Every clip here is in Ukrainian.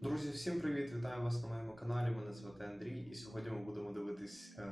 Друзі, всім привіт! Вітаю вас на моєму каналі. Мене звати Андрій, і сьогодні ми будемо дивитись е,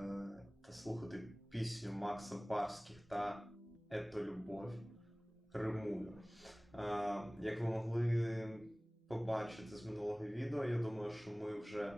та слухати пісню Макса Барських та Ето Любов Римую. Е, як ви могли побачити з минулого відео, я думаю, що ми вже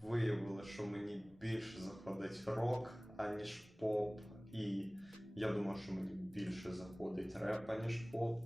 виявили, що мені більше заходить рок, аніж поп. І я думаю, що мені більше заходить реп, аніж поп.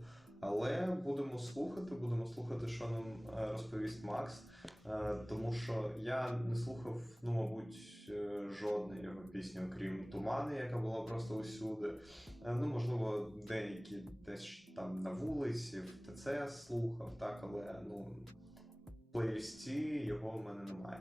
Але будемо слухати, будемо слухати, що нам е, розповість Макс. Е, Тому що я не слухав, ну, мабуть, е, жодної його пісні, окрім Тумани, яка була просто усюди. Ну, можливо, деякі десь там на вулиці, в ТЦ слухав, так, але ну, в плейлісті його в мене немає.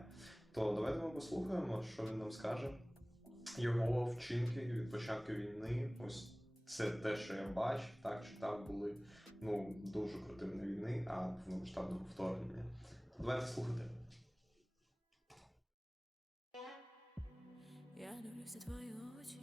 То давайте ми послухаємо, що він нам скаже. Його вчинки від початку війни. Ось це те, що я бачив, так читав, були ну, дуже крутими війни, а повномасштабного вторгнення. Давайте слухати. Я дивлюся твої очі,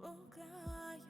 блукають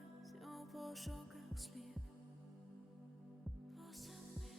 у пошуках слів. Восени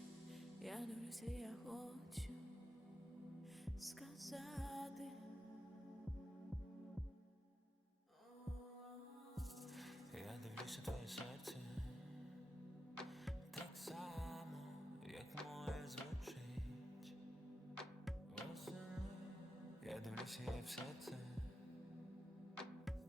я дивлюся, я хочу сказати. Я твоє серце так само, як моє звучить. Восени я дивлюся, я все це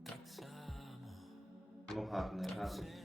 так само. Ну, гарний, гарний.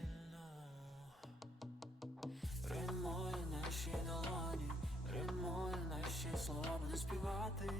Римує наші долоні, римує наші слова, буде співати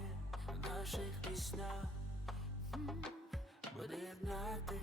в наших піснях, буде єднати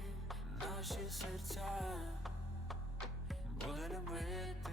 наші серця, буде любити,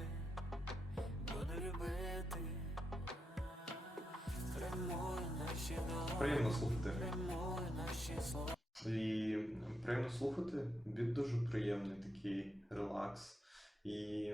буде любити, римує наші долоні, Приємно слухати. римує наші слова. І приємно слухати. Біт дуже приємний такий релакс. І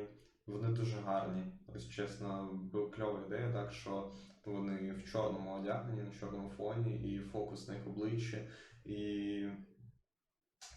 вони дуже гарні. Ось чесно, була кльова ідея, так що вони в чорному одягнені, на чорному фоні, і фокус на їх обличчі, і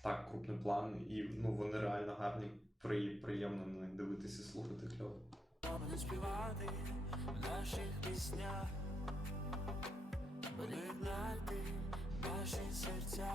так, крупний план, і ну, вони реально гарні, при, приємно на них дивитися слухати кльово. Буде співати в наших піснях, єднати наші серця,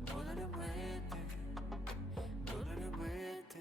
буде любити, буде любити.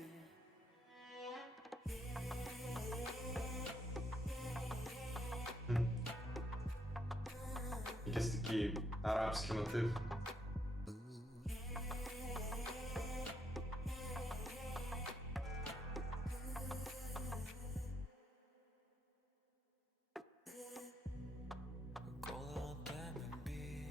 Якийсь такий арабський мотив.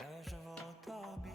Я живу тобі,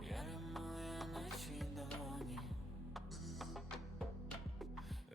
я римую наші долоні,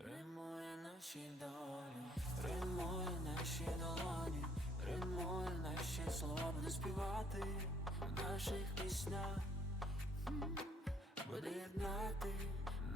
римую наші долі, римую наші долоні, римую наші слова, буду співати в наших піснях, буде єднати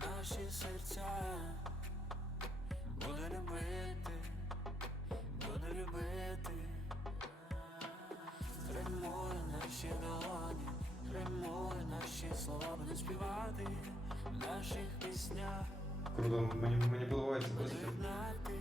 наші серця, буде любити, буде співати в наших піснях, Круто, мені, мені подобається буде просто. єднати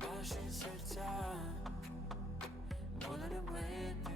наші серця, буде любити,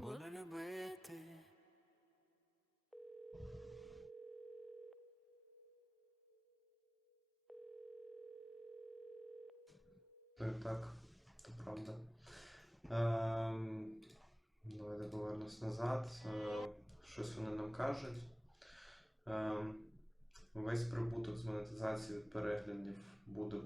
буде любити. Так, так, це правда. Ем, давайте повернемось назад. Щось вони нам кажуть. Ем, весь прибуток з монетизації від переглядів буде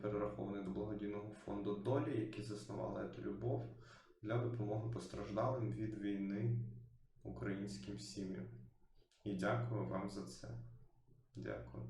перерахований, до благодійного фонду долі, який заснувала «Ету любов для допомоги постраждалим від війни українським сім'ям. І дякую вам за це. Дякую.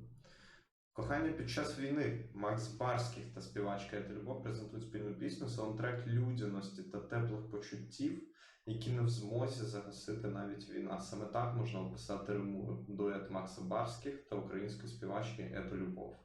Кохання під час війни Макс Барських та співачка Ета Любов презентують спільну пісню саундтрек людяності та теплих почуттів, які не в змозі загасити навіть війна. Саме так можна описати риму дует Макса Барських та української співачки Ето Любов.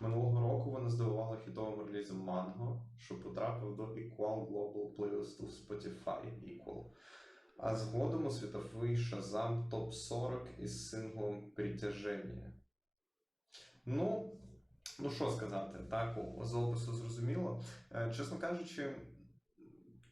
Минулого року вона здивувала хітовим релізом Манго, що потрапив до Equal Global плейлисту в Spotify Equal. а згодом у світовий Шазам топ 40 із синглом Притяження. Ну, ну що сказати, так, з опису зрозуміло. Е, Чесно кажучи,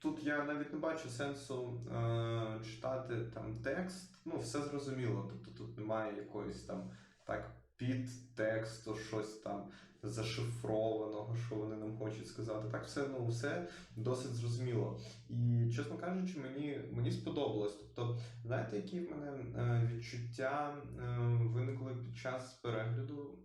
тут я навіть не бачу сенсу е, читати там текст. Ну, все зрозуміло. Тобто тут немає якоїсь там так під тексту, щось там зашифрованого, що вони нам хочуть сказати. Так, все, ну, все досить зрозуміло. І чесно кажучи, мені, мені сподобалось. Тобто, знаєте, які в мене е, відчуття е, виникли під час перегляду?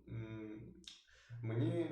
М, Мені.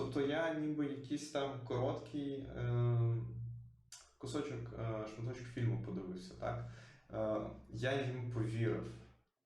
Тобто я ніби якийсь там короткий е, кусочок, е, шматочок фільму подивився, так? Е, я їм повірив.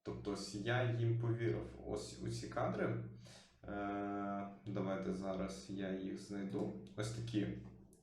Тобто я їм повірив. Ось у ці кадри. Е, давайте зараз я їх знайду. Ось такі.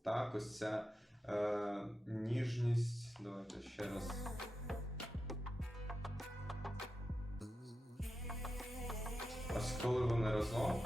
Так, ось ця е, ніжність. Давайте ще раз. Ось коли вони разом.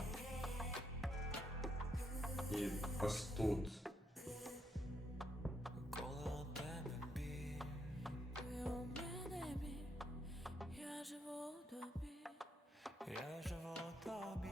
Живу у тобі.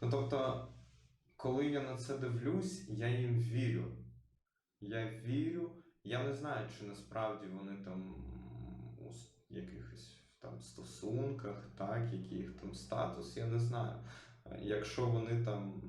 Ну тобто, коли я на це дивлюсь, я їм вірю. Я вірю, я не знаю, чи насправді вони там у якихось там стосунках, так, який їх там статус, я не знаю. Якщо вони там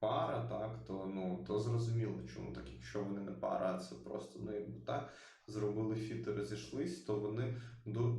пара, так, то, ну, то зрозуміло, чому так. Якщо вони не пара, це просто ну, якби так, зробили фіт і розійшлись, то вони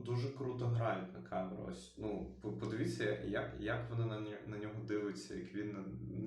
дуже круто грають на камеру. Ось, ну, подивіться, як, як вони на, на нього дивиться, як він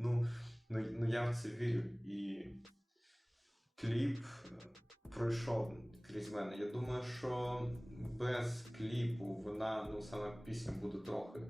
ну, ну, ну я в це вірю. І кліп е, пройшов крізь мене. Я думаю, що без кліпу вона, ну саме пісня буде трохи.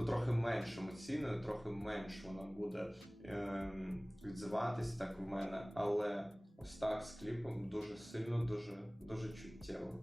Ну, трохи менш емоційною, трохи менш вона буде ем, відзиватись так в мене, але ось так з кліпом дуже сильно, дуже, дуже чуттєво.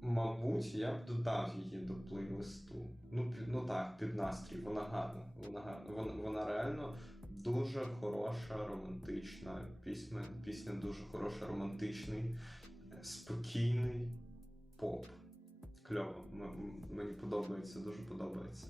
Мабуть, я б додав її до плейлисту. Ну, під, ну так, під настрій. Вона гарна. Вона. Вона, вона реально дуже хороша, романтична пісня. Пісня дуже хороша, романтичний, е, спокійний поп. Кльово. Мені подобається, дуже подобається.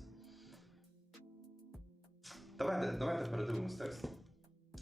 Давайте, давайте передивимось текст.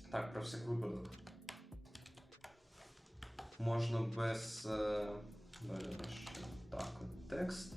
Так, про всяк випадок. Можна без. е, так, текст.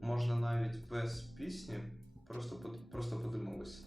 Можна навіть без пісні. Просто, просто подивимось.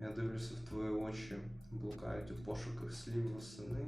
Я дивлюся в твої очі, блукають у пошуках слів восени.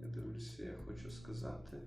Я дивлюся, я хочу сказати.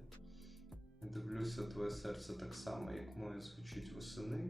Я дивлюся, твоє серце так само, як моє звучить восени.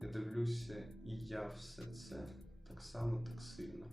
Я дивлюся, і я все це так само, так сильно.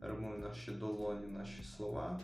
Римую наші долоні, наші слова.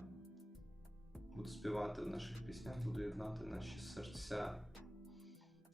Буду співати в наших піснях, буду єднати наші серця.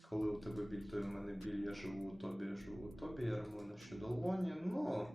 Коли у тебе біль, то й в мене біль, я живу у тобі, я живу у тобі, я римую наші долоні. Ну,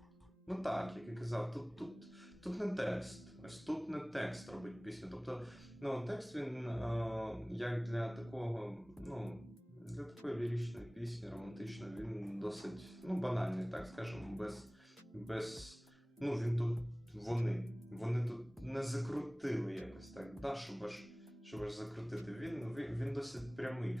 ну так, як я казав, тут, тут, тут не текст. Ось тут не текст робить пісню. Тобто, ну, текст він е, як для такого, ну, для такої ліричної пісні, романтичної, він досить ну, банальний, так скажемо, без, без. Ну, він тут вони. Вони тут не закрутили якось так, да, щоб аж, щоб аж закрутити. Він, він, він досить прямий.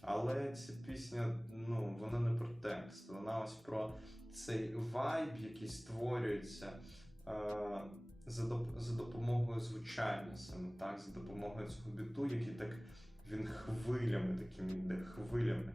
Але ця пісня, ну, вона не про текст, вона ось про цей вайб, який створюється е, за, доп- за допомогою звучання, саме так, за допомогою цього біту, який так він хвилями такими йде, хвилями.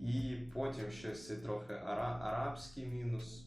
І потім ще цей трохи ара, арабський мінус.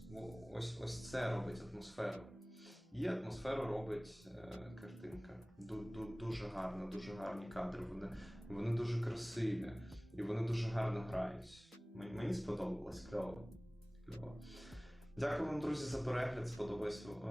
Ось, ось це робить атмосферу. І атмосферу робить е, картинка. Ду- ду- дуже гарно, дуже гарні кадри. Вони, вони дуже красиві і вони дуже гарно грають. Мені, мені сподобалось кльово. кльово. Дякую вам, друзі, за перегляд. Сподобалось. е,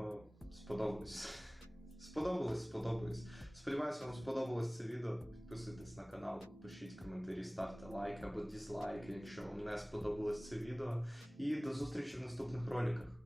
сподобалось. Сподобалось, сподобалось. Сподіваюся, вам сподобалось це відео. Підписуйтесь на канал, пишіть коментарі, ставте лайк або дізлайк, якщо вам не сподобалось це відео. І до зустрічі в наступних роликах.